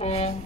嗯